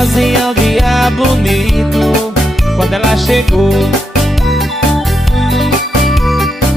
Fazia um dia bonito quando ela chegou.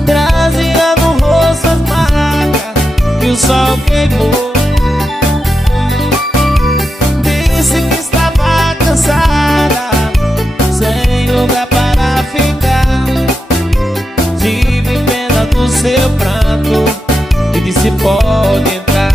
Trazia no rosto as marcas que o sol queimou e disse pode entrar.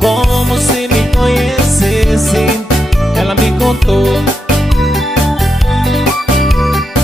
Como se me conhecesse, ela me contou.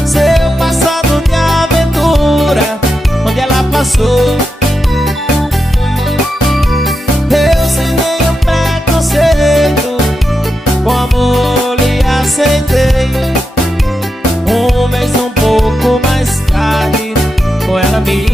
Seu passado de aventura, onde ela passou. Eu sem nenhum preconceito, com amor lhe aceitei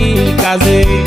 me casei.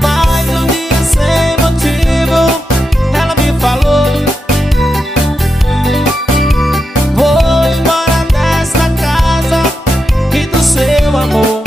Mas um dia sem motivo Ela me falou Vou embora desta casa E do seu amor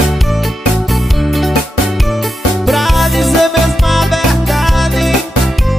Pra dizer mesmo a verdade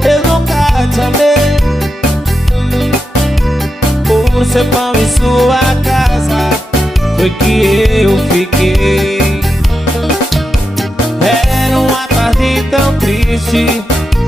Eu nunca te amei. Por ser pão em sua casa Foi que eu fiquei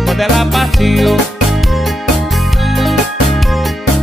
quando ela partiu.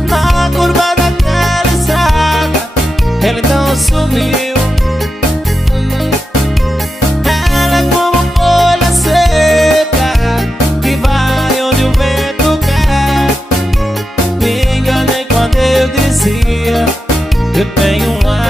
Na curva daquela estrada, ela então sumiu. Ela é como folha seca que vai onde o vento quer. Me enganei quando eu dizia eu tenho uma mulher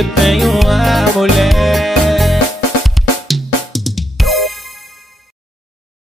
Eu tenho uma mulher